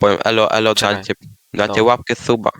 Powiem elo, elo, Czekaj. dajcie, dajcie No. łapkę suba.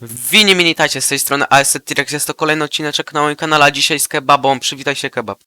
Wini minitajcie z tej strony AST T-Rex, jest to kolejny odcineczek na moim kanale, a dzisiaj z kebabą, przywitaj się kebab.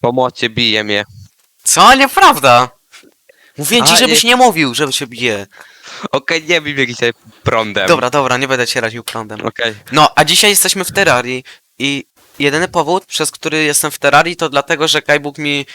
Pomocy bije mnie. Co? Nieprawda! Mówiłem ci, A, żebyś nie- nie mówił, żeby się bije. Okej, nie wiem jak dzisiaj prądem. Dobra, dobra, nie będę cię raził prądem. Okej. No, a dzisiaj jesteśmy w Terrarii i jedyny powód, przez który jestem w Terrarii, to dlatego, że Kajbuk mi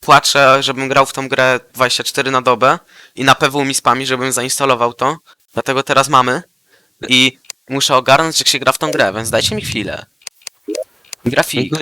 płacze, żebym grał w tą grę 24 na dobę i na PW mi spami, żebym zainstalował to. Dlatego teraz mamy i muszę ogarnąć, jak się gra w tą grę, więc dajcie mi chwilę. Grafika.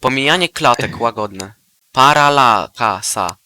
Pomijanie klatek łagodne. Paralakasa.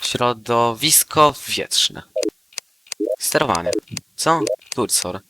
Środowisko wietrzne. Sterowanie. Co? Kursor.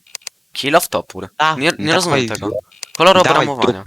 Kill of topór. A, Nie, nie dawaj rozumiem tego. Kolor dawaj obramowania.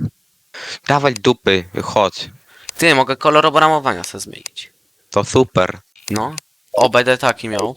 Dawaj dupy, chodź. Ty, mogę kolor obramowania sobie zmienić. To super. No. O, będę taki miał.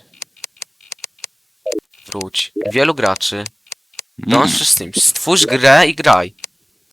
Wróć. Wielu graczy. Dąż z tym. Stwórz grę i graj.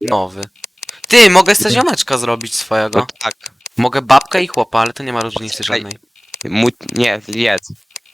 Nowy. Ty, mogę sobie ziomeczka zrobić swojego. No tak. Mogę babkę i chłopa, ale to nie ma różnicy Czekaj. żadnej. Mu... Nie, jedz.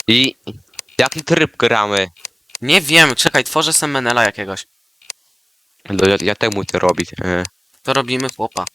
I... Jaki tryb gramy? Nie wiem, czekaj, tworzę sobie Menela jakiegoś. No, ja, ja temu to robić. E, To robimy chłopa.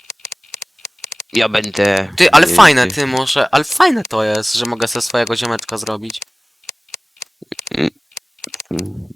Ja będę... Ty, ale e, fajne, ty może, ale fajne to jest, że mogę sobie swojego ziomeczka zrobić.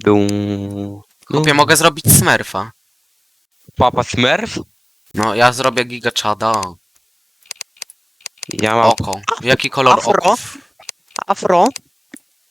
Był... Chłopie, mogę zrobić Smurfa. Papa Smurf? No, ja zrobię Giga Chada. Ja mam... Oko. Jaki kolor Afro? oko? Afro?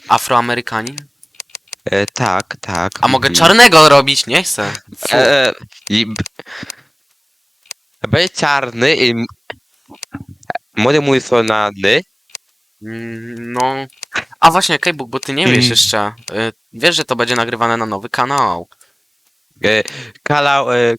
Afroamerykanin? E, tak, tak. A mogę Mhm. czarnego robić, nie chcę. E, i... b- Będzie czarny i... Może mój sonadny. Mm, No. A właśnie, Kejbuk, bo ty nie wiesz Mm. jeszcze. Y, Wiesz, że to będzie nagrywane na nowy kanał. E, kanał... E,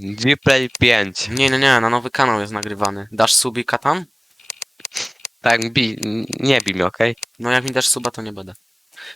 Gplay 5. Nie, nie, nie, na nowy kanał jest nagrywany. Dasz subika tam? Tak, bi... Nie bij mnie, okej? No jak mi dasz suba, to nie będę.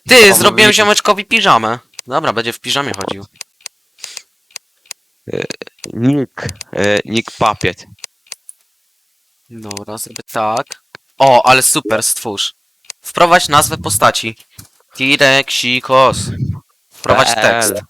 Ty, O, zrobiłem ziomeczkowi piżamę. Dobra, będzie w piżamie chodził. Nick. E, Nick Papiet. Dobra, zrobię tak. O, ale super, stwórz. Wprowadź nazwę postaci. T-Rexikos. Wprowadź PL. tekst.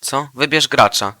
Co? Wybierz gracza.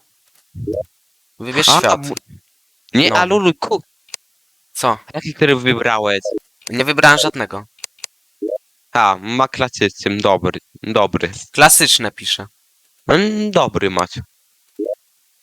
Wybierz A, świat. mu- Nie, No. a Lulu, ku... Co? Jaki który wybrałeś? Nie wybrałem żadnego. A, ma klasycznym, dobry. Dobry. Klasyczne piszę. Mm, Dobry mać.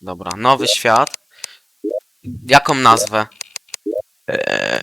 Dobra, nowy świat. Jaką nazwę? Eee,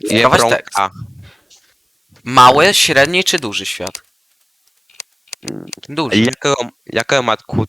tekst. Jebronka. Mały, średni czy duży świat? Duży. Jakiego, jakiego ma ku...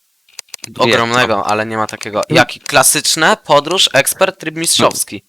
Ogromnego, ale nie ma takiego. Jaki? Klasyczne, podróż, ekspert, tryb mistrzowski.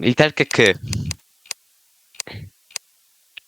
Literkę K.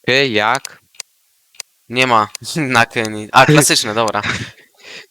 K jak? Nie ma na kyni. A, klasyczne, dobra.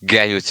Geniusz.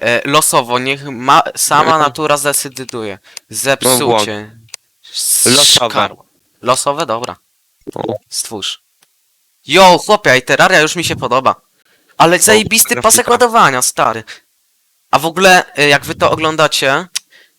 E, losowo, niech ma, sama natura zdecyduje. Zepsucie. Losowe. Szkarł. Losowe, dobra. O. Stwórz. Yo, chłopie, i Terraria już mi się podoba. Ale zajebisty grafika. pasek ładowania, stary. A w ogóle, e, jak wy to oglądacie...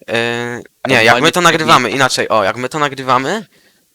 e, nie, jak my to nagrywamy, inaczej, o, jak my to nagrywamy,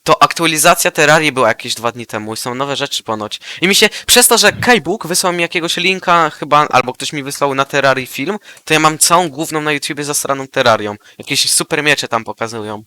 to aktualizacja Terrarii była jakieś dwa dni temu i są nowe rzeczy ponoć. I mi się, przez to, że Kajbuk wysłał mi jakiegoś linka chyba, albo ktoś mi wysłał na Terrarii film, to ja mam całą główną na YouTubie zasraną Terrarią. Jakieś super miecze tam pokazują.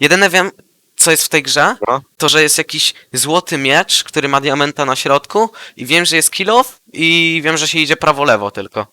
Jedyne wiem, co jest w tej grze, No. to, że jest jakiś złoty miecz, który ma diamenta na środku i wiem, że jest kill off i wiem, że się idzie prawo-lewo tylko.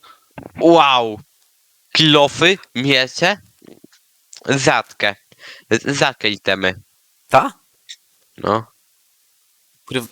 Wow. Kilofy, miecie, zatkę. Z- Zatkę itemy. Ta? No.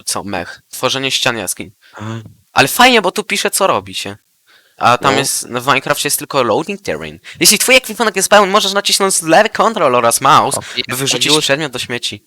Co, mech. Tworzenie ścian jaskiń. Ale fajnie, bo tu pisze, co robi się. A tam No. jest, no w Minecrafcie jest tylko loading terrain. Jeśli twój ekwipunek jest pełen, możesz nacisnąć lewy kontrol oraz mouse, by wyrzucić już. przedmiot do śmieci.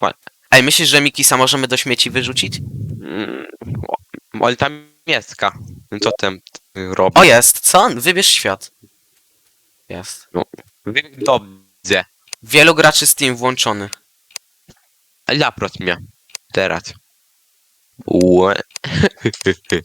Ła- Ej, myślisz, że Mikisa możemy do śmieci wyrzucić? Mm, o, Ale tam mieszka. Co tam robi? O, jest, co? Wybierz świat. Jest. Dobrze. Wielu graczy Steam włączony. Zaproś mnie. Teraz. Ue.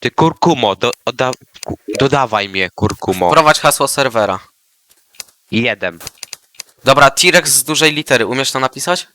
Ty kurkumo, do, odda, ku- dodawaj mnie kurkumo. Wprowadź hasło serwera. Jeden. Dobra, T-Rex z dużej litery, umiesz to napisać?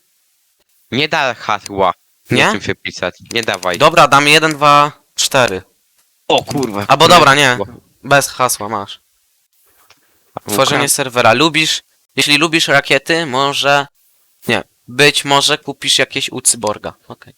Nie da hasła. Nie? Nie chcę się pisać. Nie dawaj. Dobra, dam 1, 2, 4. O kurwa. Albo dobra, nie. Bez hasła masz. Tworzenie serwera. Lubisz, jeśli lubisz rakiety, może... Nie, być może kupisz jakieś u cyborga. Okej.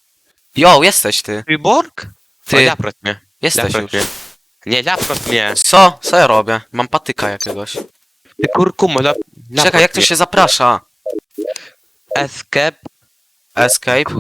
Jo, jesteś ty. Cyborg? Ty. Zaproś mnie. Jesteś Zaproś już. mnie. Nie, zaproś mnie. Co? Co ja robię? Mam patyka jakiegoś. Ty kurkumo, za... Czekaj, jak to się zaprasza? Escape, Escape,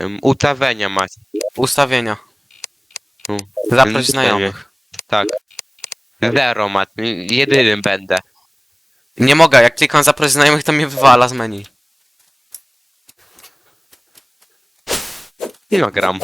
um, ustawienia masz. ustawienia. Zaproś Ustawienie. znajomych. Tak. Zero masz. Jedynym będę. Nie mogę, jak klikam zaproś znajomych, to mnie wywala z menu. Kilogram.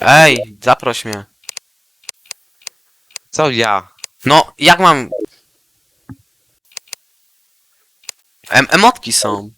Ej, zaproś mnie. Co ja? No, jak mam... Em emotki są.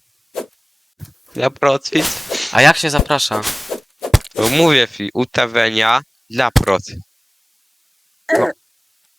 Zaprosić? A jak się zaprasza? No mówię ci, ustawienia, zaproś.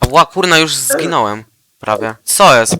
Ła, kurna, już zginąłem. Prawie. Co jest?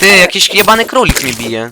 Ty, jakiś jebany królik mi bije.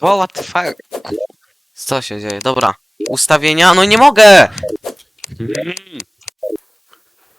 O, what the fuck? Co się dzieje? Dobra. Ustawienia? No nie mogę!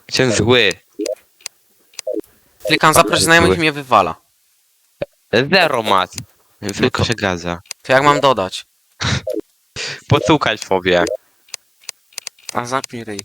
Jestem zły. Klikam zaproś znajomych i mnie wywala. Zero masz. Tylko to- się gadza. To jak mam dodać? Posłuchaj sobie. A zamknij ryj.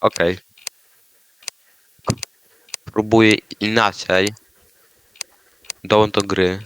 Okej. Próbuję inaczej. Dołącz do gry.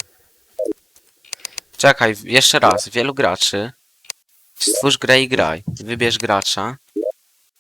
Czekaj, jeszcze raz. Wielu graczy. Stwórz grę i graj. Wybierz gracza.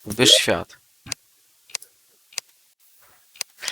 Wybierz świat.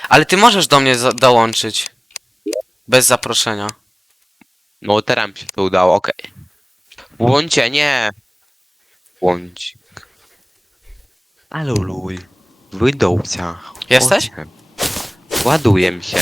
Ale ty możesz do mnie za- dołączyć. Bez zaproszenia. No teraz mi się to udało, okej. Łączenie. Łącik. Aluluj. Wydowca. Jesteś? Ładuje mi się.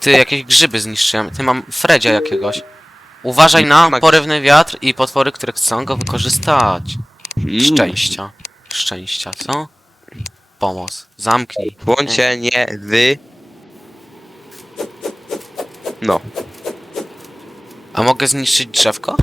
Ty, jakieś grzyby zniszczyłem. Ty, mam Fredzia jakiegoś. Uważaj na porywny wiatr i potwory, które chcą go wykorzystać. Mm. Szczęścia. Szczęścia, co? Pomoc. Zamknij. Łączenie z... No, A mogę zniszczyć drzewko?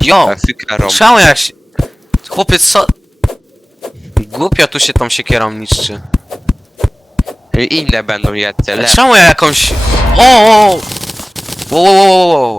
Jo! Czemu się... Chłopiec, co... Głupio tu się tą siekierą niszczy. Inne będą jeszcze, lepsze. Czemu ja jakąś... O! o, o. Wo, wo, wo, wo, wo.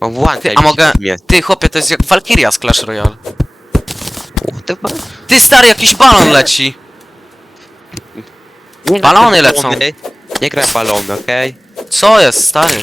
O, włączaj Ty, mi a mogę... Ty, chłopie, to jest jak Valkyria z Clash Royale. What the fuck? Ty, stary, jakiś balon leci. Nie Balony gra lecą. Nie gra balony, okej? Co jest, stary?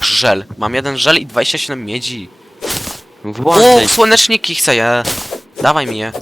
Żel. Mam jeden żel i 27 miedzi. Włączaj. O, słoneczniki chcę je. Dawaj mi je.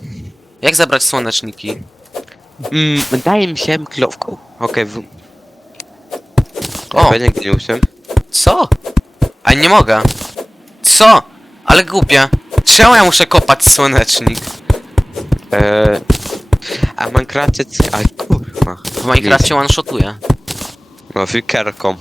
Jak zebrać słoneczniki? Mm, daje mi się kilowką. Okej, w... O. Będzie geniuszem. Co? A nie mogę. Co? Ale głupie. Czemu ja muszę kopać słonecznik? Eee... A w Minecrafcie... c- Aj, kurwa. W Minecrafcie one-shotuję. No, fikerką.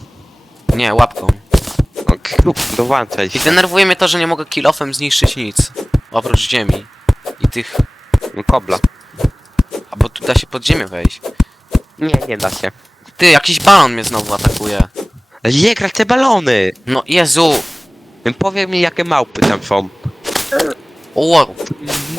Nie, łapką. Okej, dołączaj I się. denerwuje mnie to, że nie mogę kilofem zniszczyć nic. Oprócz ziemi. I tych... No, kobla. A bo tu da się pod ziemię wejść. Nie, nie da się. Ty, jakiś balon mnie znowu atakuje. Nie gra te balony! No, Jezu! Powiedz mi, jakie małpy tam są. Wow.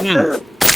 Mm.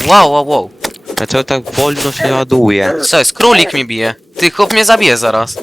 Wow, wow, wow. Dlaczego tak wolno się ładuje? Co jest? Królik mi bije. Ty, chłop mnie zabije zaraz.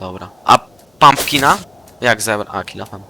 Dobra. A pumpkina? Jak zebra? A, kilofem.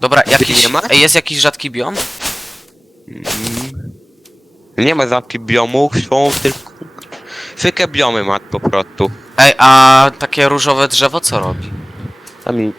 Dobra, jakiś... nie ma? Ej, jest jakiś rzadki biom? Mm. Nie ma zapki biomów, są tylko... Fykę biomy ma po prostu. Ej, a takie różowe drzewo co robi? Tam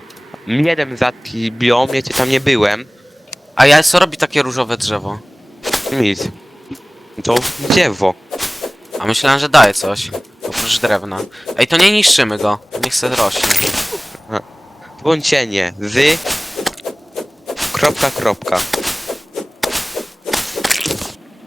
jeden zatki biom, ja cię tam nie byłem. A ja co robi takie różowe drzewo? Nic. To dziewo. A myślałem, że daje coś. Oprócz drewna. Ej, to nie niszczymy go. Niech se rośnie. Włączenie z... Kropka, kropka.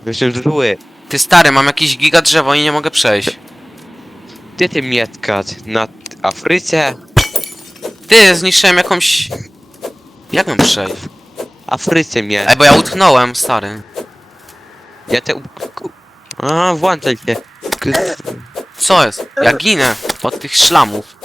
Jestem zły. Ty stary, mam jakieś giga drzewo i nie mogę przejść. Gdzie ty mieszkasz? Na Afryce? Ty, zniszczyłem jakąś... Jak mam przejść? Afryce mnie. Ej, bo ja utknąłem, stary. Ja te... A, włączaj się. K- Co jest? Ja ginę od tych szlamów.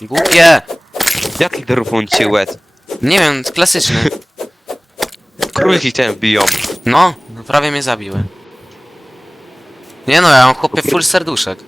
Głupie! Jaki to włączyłeś? Nie wiem, klasyczny. Króliki ten biją. No, no prawie mnie zabiły. Nie no, ja mam chłopie full serduszek.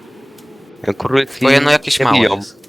Króliki Tylko jedno jakieś nie małe biją. jest.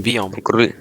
Biją. Króli...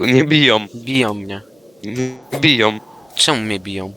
Nie biją. Biją mnie. Nie biją. Czemu mnie biją?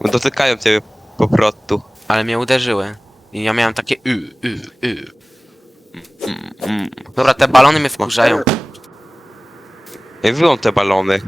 Bo Dotykają ciebie po prostu. Ale mnie uderzyły. I ja miałem takie y, y, y. Mm. Dobra, te balony mnie wkurzają. Ej, wyłą te balony.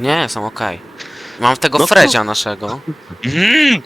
Nie, są okej. Mam tego No Fredzia naszego. Mm.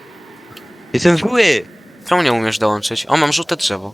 Jestem zły. Czemu nie umiesz dołączyć? O, mam żółte drzewo.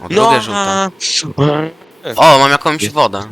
O, No, drugie żółte. a- O, mam jakąś wodę.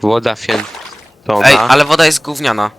Woda świętona. Ej, ale woda jest gówniana.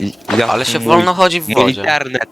I- ja- Ale się mój- wolno chodzi w Mój wodzie. internet.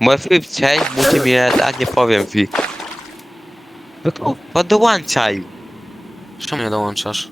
Mój szybciej musi mnie a nie powiem ci. No to podłączaj. Czemu nie dołączasz?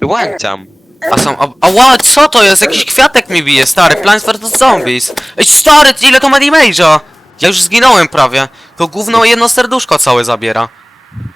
Dołączam. A są. A, a what? Co to jest? Jakiś kwiatek mi bije, stary. Plants vs Zombies. Ej, stary, ile to ma damage'a? Ja już zginąłem prawie. To gówno jedno serduszko całe zabiera.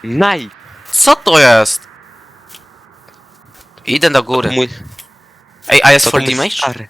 Naj. Co to jest? Idę do góry. Mój, Ej, a jest to full mój damage? stary.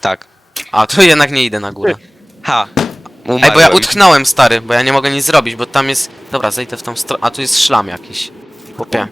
Tak. A, to jednak nie idę na górę. Ha. Ej, bo ja Umarłem. utknąłem, stary, bo ja nie mogę nic zrobić, bo tam jest... Dobra, zejdę w tą stronę... A tu jest szlam jakiś. Popie.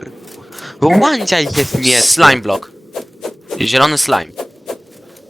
Dołączaj się mnie. Slime block. Zielony slime.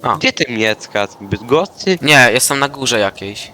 A. Gdzie ty miecka? Bydgoszczy? Nie, jestem na górze jakiejś.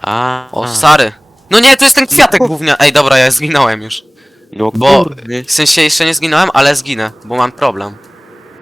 A. O, stary. No nie, to jest ten kwiatek głównie. Ej, dobra, ja zginąłem już. No Bo- kurde. W sensie jeszcze nie zginąłem, ale zginę, bo mam problem.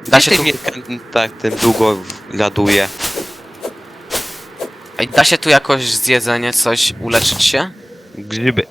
Da się tu... miecka tak ten długo laduje? Ej, da się tu jakoś z jedzenie coś uleczyć się? Grzyby.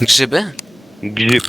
Grzyby? Grzyb.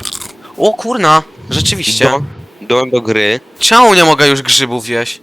O kurna, rzeczywiście. Do, do, do gry. Czemu nie mogę już grzybów jeść?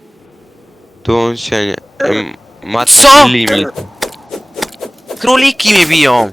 Dołączenie. Em, Ma Co? limit. Króliki mnie biją!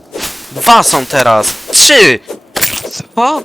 Dwa są teraz! Trzy! Co?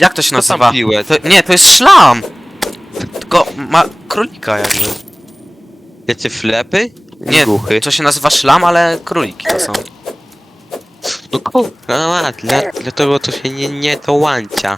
Jak to się Co tam nazywa? piłeś? To, nie, to jest szlam! Tylko ma królika jakby. Jacie flepy? Nie, Duchy. to się nazywa szlam, ale króliki to są. No kurwa, a, dla, dlatego to się nie, nie dołącza.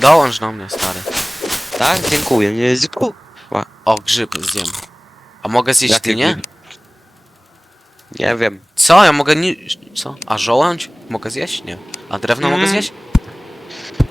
Dołącz do mnie, stary. Tak? Dziękuję. Nie jest kurwa. O, grzyb zjem. A mogę zjeść Jakie dynię? grzyby? Nie wiem. Co? Ja mogę nie... Co? A żołądź? Mogę zjeść? Nie. A drewno mogę Mm, zjeść?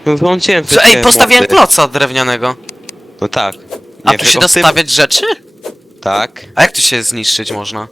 No Włączyłem Co? Ej, wszystkie postawiłem mody. kloca drewnianego. No tak. A Nie, tu się tylko w tym- dostawiać rzeczy? Tak. A jak tu się zniszczyć można?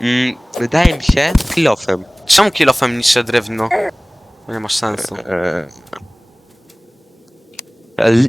Mm, wydaje mi się kilofem. Czemu kilofem niszczę drewno? To nie masz sensu. Eee. L-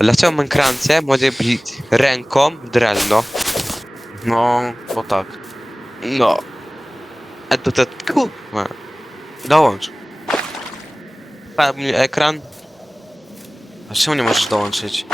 Dlaczego Minecrafcie może być ręką drewno? No, bo tak. No. A to to kurwa. Dołącz. Padł ekran? A czemu nie możesz dołączyć?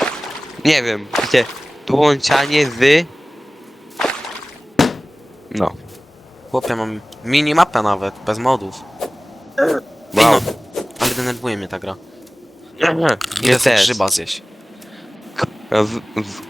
Nie wiem. Wiecie, dołączanie z... No. Chłopie, mam minimapę nawet, bez modów. Ej, no, Wow. ale denerwuje mnie ta gra. Idę sobie też. grzyba zjeść. W, w,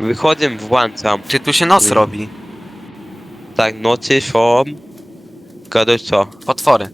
wychodzę, włączam. Ty, tu się noc Mm. robi. Tak, nocy są... Gadać co? Potwory.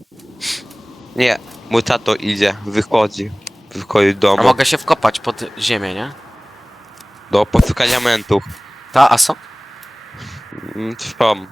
Nie, mój tato idzie, wychodzi. Wychodzi do A domu. mogę się wkopać pod ziemię, nie? Do poszukania diamentów. Ta, a co? Mm, Są.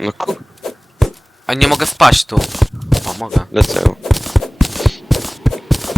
No kur... A nie mogę wpaść tu. Mogę. Dlaczego?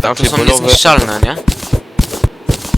Tam Tu się są niezniszczalne, nie?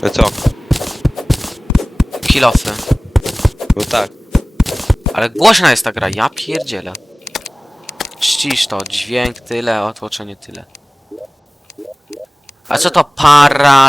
No co? Kilofy. No tak. Ale głośna jest ta gra, ja pierdzielę. Ścisz to, dźwięk tyle, otłoczenie tyle. A co to paralakasa?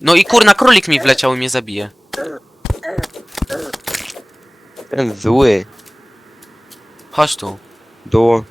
No i kurna, królik mi wleciał i mnie zabije. Ten zły. Chodź tu. Do...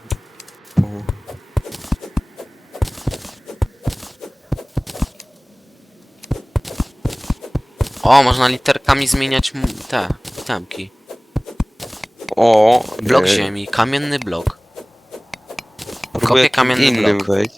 O, można literkami zmieniać te temki. O... Blok e, ziemi, kamienny blok. Próbuję Kopię kamienny innym blok. wejść.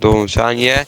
Dołączanie.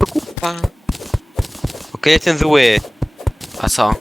No kurwa. Okej, jestem zły. A co?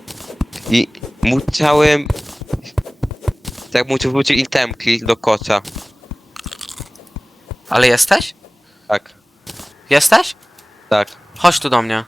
I musiałem... Tak muszę wrócić itemki do kocza. Ale jesteś? Tak, Jesteś? tak. Chodź tu do mnie.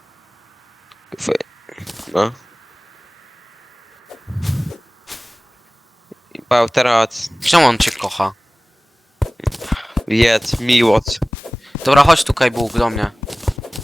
No. I Paweł, teraz Czemu on cię kocha? jedz, miłość. Dobra, chodź tu, Kajbuk, do mnie.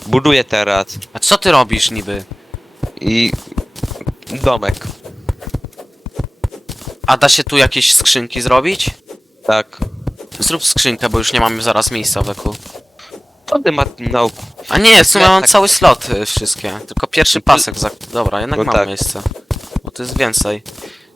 Buduję teraz. A co ty robisz niby? I... Domek. A da się tu jakieś skrzynki zrobić? Tak. Zrób skrzynkę, bo już nie mamy zaraz miejsca weku. To ty ma nauku. A nie, w sumie Ja mam tak- cały slot y, wszystkie. Tylko pierwszy pasek za... Dobra, jednak No mam tak. miejsce. Bo to jest więcej.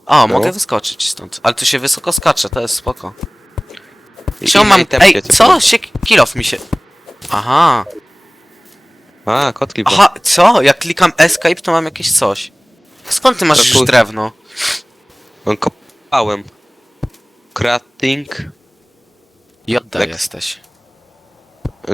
O, No. mogę wyskoczyć stąd. Ale tu się wysoko skacze, to jest spoko. I Czemu mam... itemki Ej, co? Się... Kilof mi się... Aha. A, kotki. bo- Aha, co? Jak klikam escape, to mam jakieś coś. Skąd ty masz już tu- drewno? No, kopałem. Crafting. Jodda Tak. jesteś.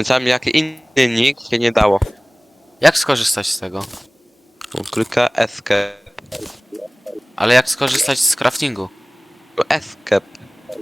Tam jak inny nick się nie dało. Jak skorzystać z tego? Klika escape. Ale jak skorzystać z craftingu? No escape.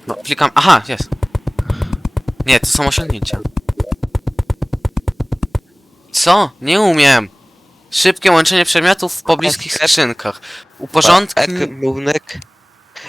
No, klikam... Aha, jest. Nie, to są osiągnięcia. Co? Nie umiem. Szybkie łączenie przedmiotów w pobliskich skrzynkach. Uporządknij... Ekwipunek.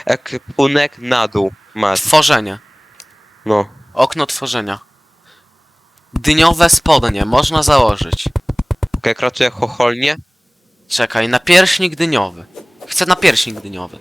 Ekwipunek na dół masz. Tworzenie. No. Okno tworzenia. Dyniowe spodnie, można założyć. Okej, kroczę chocholnie. Czekaj, napierśnik dyniowy. Chcę napierśnik dyniowy.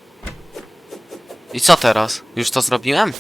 I co teraz? Już to zrobiłem?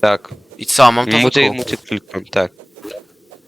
Tak. I co, mam to muszę kliknąć, tak.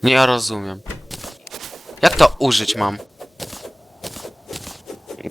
Nie rozumiem. Jak to użyć mam?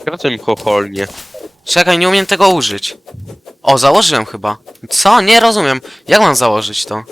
Kroczę chocholnie. Czekaj, nie umiem tego użyć. O, założyłem chyba. Co? Nie rozumiem. Jak mam założyć to?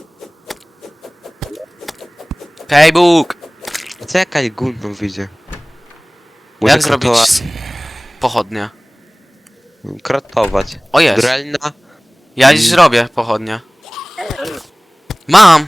Kejbuk! Czekaj, gówno wyjdzie. Jak zrobić s- pochodnie? Krotować. O jest. Drelna. Ja już zrobię pochodnie. Mam!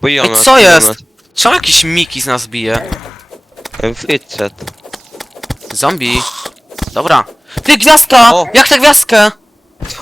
Bujona. Ej, co jest? Czemu jakiś Miki z nas bije? Wyszedł. Zombie. Dobra. Ty, gwiazdka! O! Jak tę gwiazdkę?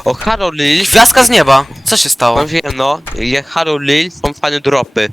O, Halo Lil. Gwiazdka z nieba. Co się stało? Pan wie, no. Je Halo Lil są fajne dropy.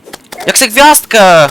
Jak tę gwiazdkę?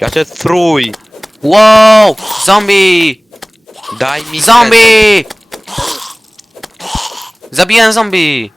Ja cię strój. Wow! Zombie! Daj mi. Zombie! Zabiłem zombie!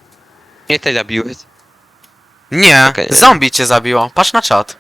Nie ty zabiłeś. Nie, Okej. zombie cię zabiło. Patrz na czat.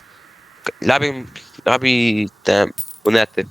Robi, robi te monety.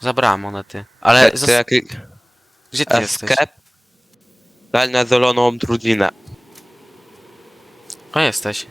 Zabrałem monety. Ale Te- te jak gdzie ty jesteś? escape. Daj na zieloną drudzinę. O, jesteś.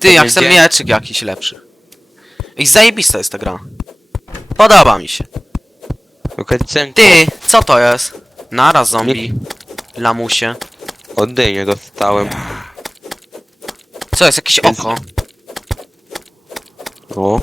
Ty, ja chcę będzie? mieczyk jakiś lepszy. I zajebista jest ta gra. Podoba mi się. Ty, co to jest? Naraz zombie. Lamusie. Od dynie dostałem. Co jest? Jakieś Jest- oko. O.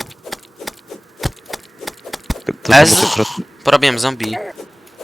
To, to pro- Porobiłem zombie.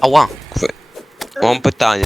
Ała. Mam pytanie.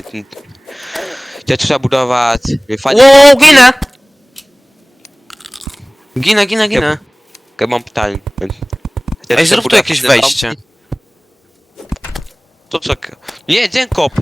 Gdzie trzeba budować? Fajnie. Wow, ginę! Ginę, ginę, ginę. Ja mam pytanie. Gdzie Ej, zrób tu jakieś wejście. To czekaj. Nie, dziękop!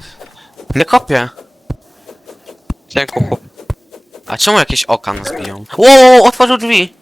Nie kopię. Dziękop. A czemu jakieś oka nas biją? Wow, otworzył drzwi.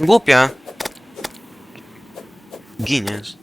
Głupie. Giniesz.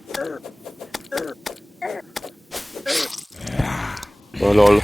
No lol.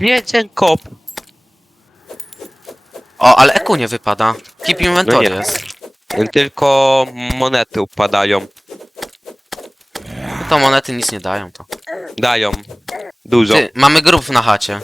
Nie, dziękop! O, ale eku nie wypada. Keep inventory No nie. jest. Tylko monety upadają. To monety nic nie dają to. Dają. Dużo. Ty, mamy grób na chacie.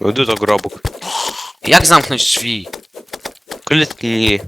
No, dużo grobów. Jak zamknąć drzwi? Kliknij.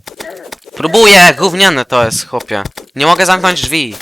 Próbuję, gówniane to jest, chłopie. Nie mogę zamknąć drzwi.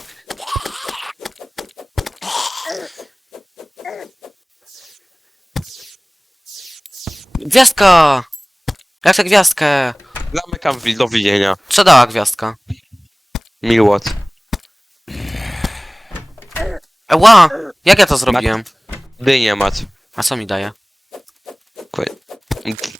Gwiazdka! Jak tę gwiazdkę? Zamykam wi- do widzenia. Co dała gwiazdka? Miłość. Ła! Jak ja to zrobiłem? Dynię masz. A co mi daje?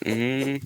Mm.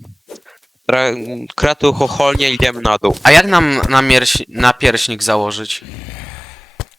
Kratu chocholnie idziemy na dół. A jak nam na, mierś, na pierśnik założyć?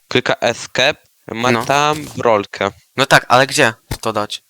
Klika escape, ma No. tam rolkę. No tak, ale gdzie to dać?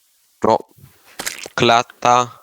No. Klata.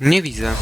Nie widzę.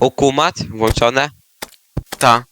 Ukumat włączone. Ta.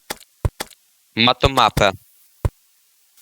Ma to mapę.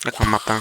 Jaką mapę?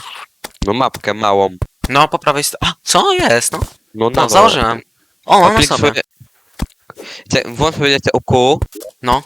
No mapkę małą. No, po prawej stronie. A, co jest, no? No, No, założyłem. O, mam na Klik sobie. sobie. Cze- Włącz sobie te oku. No.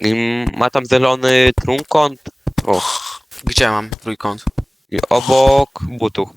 I ma tam zielony trójkąt. O. Gdzie mam trójkąt? I obok butów.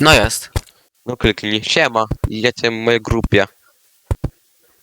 No jest. No kliknij. Siema. Idziecie w mojej grupie.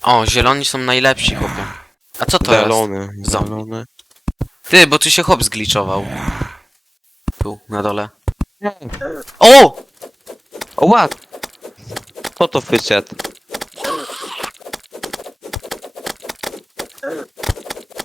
O, zieloni są najlepsi, chłopie. A co to jest? Zielony. Zombie. Zielony. Ty, bo tu się chłop zgliczował. Tu, na dole. O! O ład! Kto to wyszedł?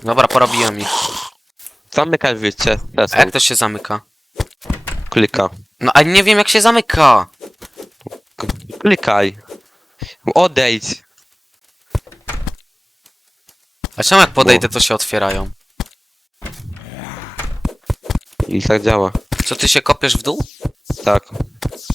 Dobra, porobiłem ich. Zamykaj wyjście. A jak to się zamyka? Klika. No, a nie wiem jak się zamyka. K- Klikaj. Odejdź. A czemu jak podejdę, to się otwierają? I tak działa. Co, ty się kopiesz w dół? Tak.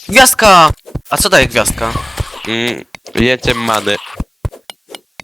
Gwiazdka! A co daje gwiazdka? Mm, Jedzie many.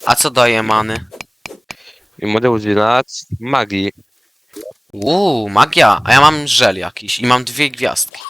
A co daje many? I mogę udzielać magii. Uuu, magia. A ja mam żel jakiś i mam dwie gwiazdki.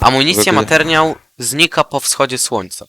Amunicja, materiał znika po wschodzie słońca.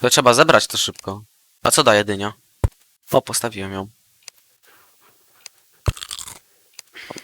To trzeba zebrać to szybko. A co daje dynia? O, postawiłem ją.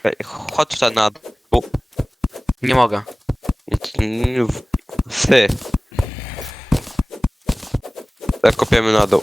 Ej, Chodź ta na dół. Nie mogę. Mm, w- Sy. Tak kopiemy na dół.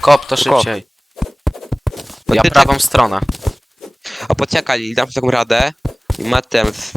Kop to szybciej. No Ja ty prawą stronę. A poczekaj, dam taką radę. I ma ten... s-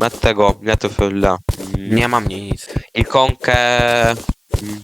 Ma tego, ja to wyla. Nie mam nic. Ikonkę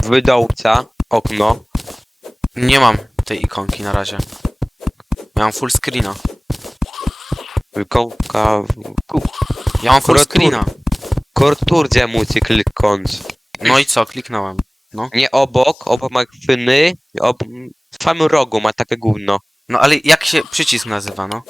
wydałca, okno. Nie mam tej ikonki na razie. Miałem full screena. Ikonka... ku- Ja mam full Akurat tu. screena. Kortur, gdzie musi kliknąć. No i co, kliknąłem. Nie obok, obok ma chwyny, ob... w samym rogu ma takie gówno. No ale jak się przycisk nazywa, no?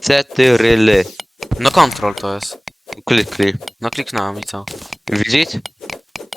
Cetyryly. No control to jest. Kliknij. No kliknąłem i co? Widzisz?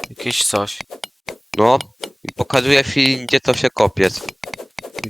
Jakieś coś. No. I pokazuje film, gdzie to się kopie.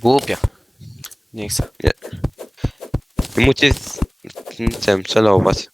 Głupie. Nie chcę. I musisz... Tym celować.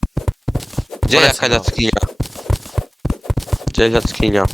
Gdzie Wolę jaka jaskinia? Gdzie jaskinia?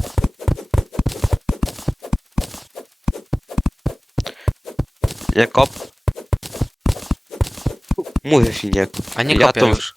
Nie kop. Mówię ci nie. A nie Ja kopię to- już.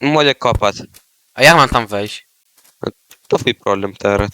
Mogę kopać. A jak mam tam wejść? To twój problem teraz.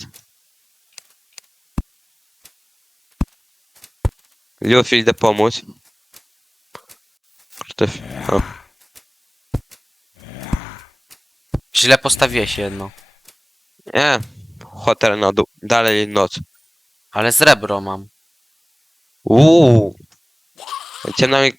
Już idę pomóc. Ktoś... O. Źle postawiłeś jedno. Nie. Hotel na dół. Dalej noc. Ale srebro mam. Uuu. Cię na mnie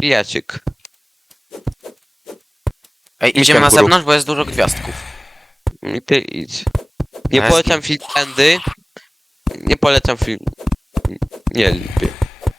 pijacik. Ej, idziemy na kanguru. zewnątrz, bo jest dużo gwiazdków. I ty idź. Nie polecam film tędy. Nie polecam film... Nie lubię.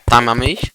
Tam mamy iść?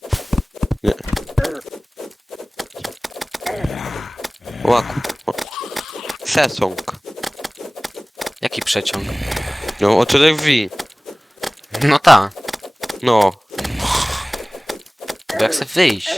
Łaku. Sesong. Jaki przeciąg? No, o człowiek wi. No ta. No. Bo jak chcę wyjść.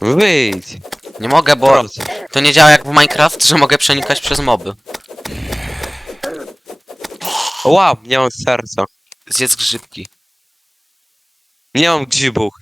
Wyjdź. Nie mogę, bo Proszę. to nie działa jak w Minecraft, że mogę przenikać przez moby. Wow, nie mam serca. Zjedz grzybki. Nie mam grzybów.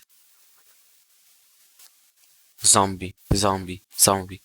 Zombie, zombie, zombie.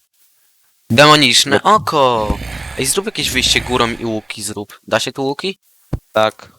Demoniczne oko! Ej, zrób jakieś wyjście górą i łuki zrób. Da się tu łuki? Tak.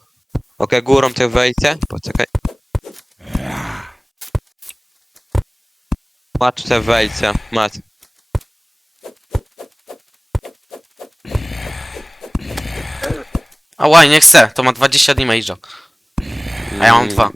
Okej, górą te wejście. Poczekaj. Masz te wejście. Masz. A łaj, nie chcę, to ma 20 damage'a. A ja mam dwa.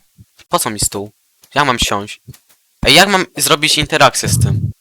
Po co mi stół? Ja mam siąść. Ej, jak mam zrobić interakcję z tym?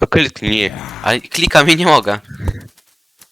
To kliknij. Ale klika mi nie mogę.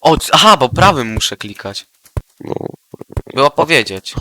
O, c- aha, bo prawym muszę klikać. No. Było powiedzieć.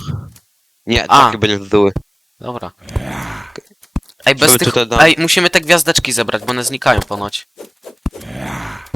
Nie, A. taki będzie zły. Dobra. Ej, bez Żeby tych... tutaj dam- Ej, musimy te gwiazdeczki zebrać, bo one znikają ponoć.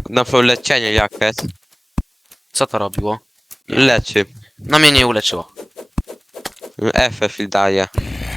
Na przykład lecienie jakieś. Co to robiło? Leci. No mnie nie uleczyło. FF daje.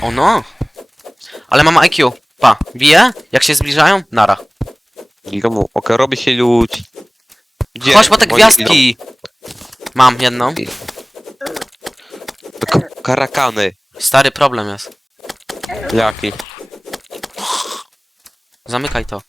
O no! Ale mam IQ. Pa, bije? Jak się zbliżają? Nara. Domu. Okej, robi się ludź. Gdzie? Chodź po te gwiazdki! Mam jedną. K- Karakany. Stary problem jest. Jaki? Zamykaj to.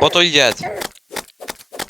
Po to idzie.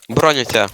Bronię cię.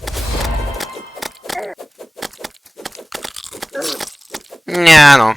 Nie no.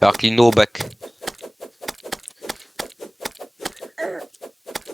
Jaki nubek.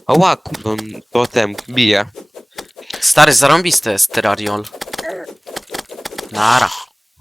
Ała, kurwa, on to tem bije. Stary, zarąbisty jest Terrariol. Nara.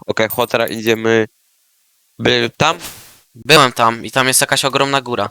Okej, okay, teraz idziemy... By tam? Byłem tam i tam jest jakaś ogromna góra.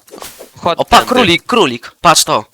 Chodź O, pa, tędy. królik, królik. Patrz to.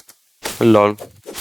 Lol.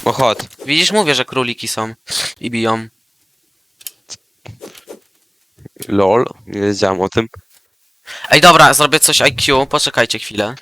No chodź. Widzisz, mówię, że króliki są. I biją. Lol. Nie wiedziałem o tym. Ej, dobra, zrobię coś IQ. Poczekajcie chwilę.